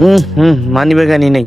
হুম হুম মানি বেগানি নেই।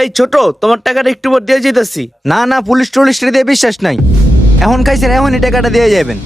এই ছোট তোমার টাকাটা একটু পর দিয়ে যেতেছি। না না পুলিশ টুলিশ দিয়ে বিশ্বাস নাই। এখন খাইছেন এখনই টাকাটা দিয়ে যাবেন।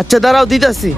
আচ্ছা দাঁড়াও দিতেছি।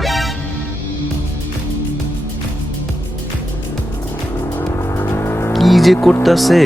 কি যে করতেছে?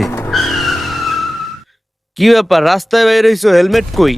কি ব্যাপার রাস্তায় বাইরে হইছো হেলমেট কই?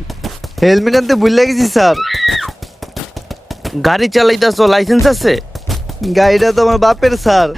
হেলমেট আনতে ভুল গেছি স্যার। গাড়ি চালাইতাছো লাইসেন্স আছে? গাড়িটা তো আমার বাপের স্যার।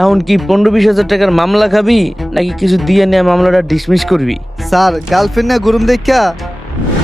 এখন কি পনেরো বিশ হাজার টাকার মামলা খাবি নাকি কিছু দিয়ে নিয়ে মামলাটা ডিসমিস করবি? স্যার গার্লফ্রেন্ড না গুরুম দেখা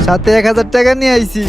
সাথে এক হাজার টাকা নিয়ে আইছি।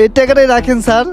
এই টাকাটাই রাখেন স্যার।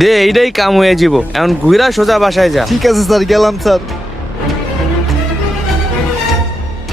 দে এইটাই কাম হয়ে যাব। এখন ঘুরা সোজা বাসায় যা। ঠিক আছে স্যার গেলাম স্যার।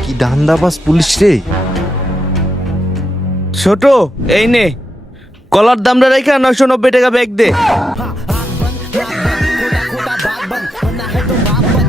কি দান্দাবাস পুলিশ রে। ছোট এই নে। কলার দামটা রেখে নয়শো নব্বই টাকা ব্যাগ দে।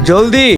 জলদি।